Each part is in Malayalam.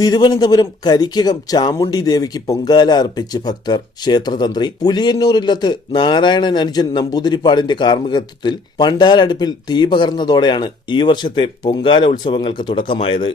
തിരുവനന്തപുരം കരിക്കകം ചാമുണ്ടി ദേവിക്ക് പൊങ്കാല അർപ്പിച്ച് ഭക്തർ. ക്ഷേത്രതന്ത്രി പുലിയന്നൂരില്ലത്ത് നാരായണൻ അനുജൻ നമ്പൂതിരിപ്പാടിന്റെ കാർമ്മികത്വത്തിൽ പണ്ടാരടുപ്പിൽ തീ പകർന്നതോടെയാണ് ഈ വർഷത്തെ പൊങ്കാല ഉത്സവങ്ങൾക്ക് തുടക്കമായത്.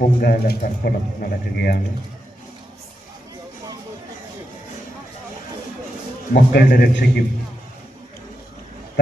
പൊങ്കാല തർപ്പണം നടക്കുകയാണ്. മക്കളുടെ രക്ഷയ്ക്കും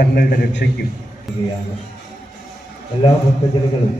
തങ്ങളുടെ രക്ഷയ്ക്കും ചെയ്യുകയാണ് എല്ലാ ഭക്തജനങ്ങളും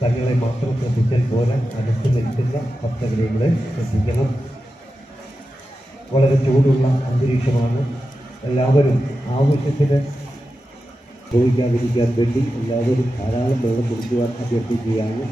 തങ്ങളെ മാത്രം ശ്രദ്ധിച്ചാൽ പോലെ അടുത്ത് നിൽക്കുന്ന ഭക്തരെ കൂടെ ശ്രദ്ധിക്കണം. വളരെ ചൂടുള്ള അന്തരീക്ഷമാണ്. എല്ലാവരും ആവശ്യത്തിന് ചോദിക്കാതിരിക്കാൻ വേണ്ടി എല്ലാവരും ധാരാളം വെള്ളം കുടിക്കുവാൻ അഭ്യർത്ഥിക്കുകയാണ്.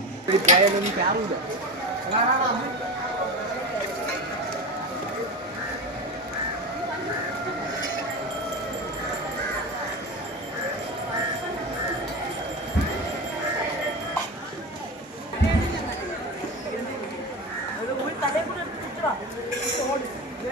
嗯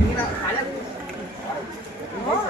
好的好的好的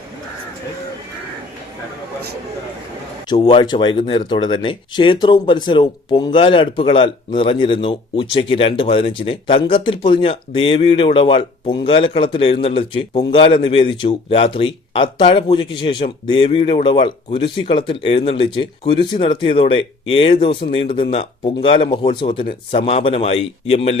好 ചൊവ്വാഴ്ച വൈകുന്നേരത്തോടെ തന്നെ ക്ഷേത്രവും പരിസരവും പൊങ്കാല അടുപ്പുകളാൽ നിറഞ്ഞിരുന്നു. ഉച്ചയ്ക്ക് രണ്ട് പതിനഞ്ചിന് തങ്കത്തിൽ പൊതിഞ്ഞ ദേവിയുടെ ഉടവാൾ പൊങ്കാലക്കളത്തിൽ എഴുന്നള്ളിച്ച് പൊങ്കാല നിവേദിച്ചു. രാത്രി അത്താഴ പൂജയ്ക്ക് ശേഷം ദേവിയുടെ ഉടവാൾ കുരിശിക്കളത്തിൽ എഴുന്നള്ളിച്ച് കുരിശി നടത്തിയതോടെ ഏഴ് ദിവസം നീണ്ടുനിന്ന പൊങ്കാല മഹോത്സവത്തിന് സമാപനമായി. M L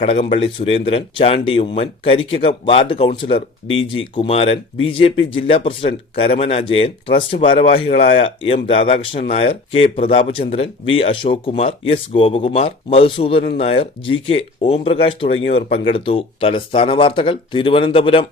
Kadakampally Surendran Chandy Oommen Karikkakom ward councillor D G Kumaran B J P ജില്ലാ പ്രസിഡന്റ് കരമന ജയൻ ട്രസ്റ്റ് ഭാരവാഹികളായ M Radhakrishnan Nair K Prathapachandran V Ashok Kumar S Gopakumar Madhusoodanan Nair G K Omprakash തുടങ്ങിയവർ പങ്കെടുത്തു. തലസ്ഥാന വാർത്തകൾ തിരുവനന്തപുരം.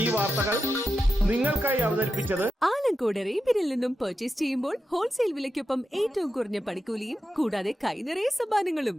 ഈ വാർത്തകൾ നിങ്ങൾക്കായി അവതരിപ്പിച്ചത് ആലങ്കോട് റേബിനിൽ നിന്നും പർച്ചേസ് ചെയ്യുമ്പോൾ ഹോൾസെയിൽ വിലയ്ക്കൊപ്പം ഏറ്റവും കുറഞ്ഞ പണിക്കൂലിയും കൂടാതെ കൈനിറയ സമ്മാനങ്ങളും.